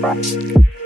Bye.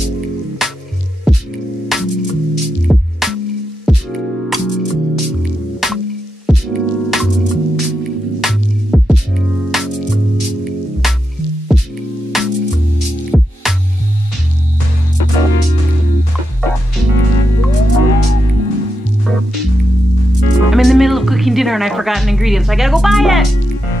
in the middle of cooking dinner and I forgot an ingredient, so I gotta go buy it.